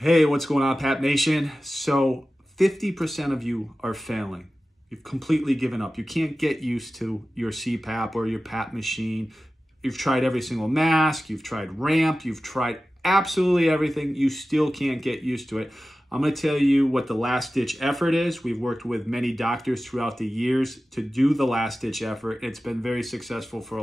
Hey, what's going on, Pap Nation? So, 50% of you are failing. You've completely given up. You can't get used to your CPAP or your PAP machine. You've tried every single mask, you've tried ramp, you've tried absolutely everything. You still can't get used to it. I'm going to tell you what the last ditch effort is. We've worked with many doctors throughout the years to do the last ditch effort. It's been very successful for a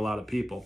lot of people.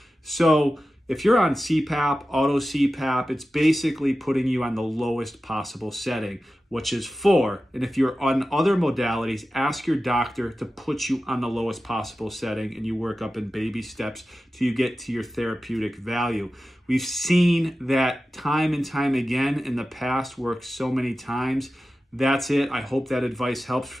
So, if you're on CPAP, auto CPAP, it's basically putting you on the lowest possible setting, which is four. And if you're on other modalities, ask your doctor to put you on the lowest possible setting and you work up in baby steps till you get to your therapeutic value. We've seen that time and time again in the past work so many times. That's it. I hope that advice helps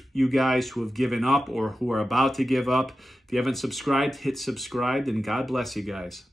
you guys who have given up or who are about to give up. If you haven't subscribed, hit subscribe and God bless you guys.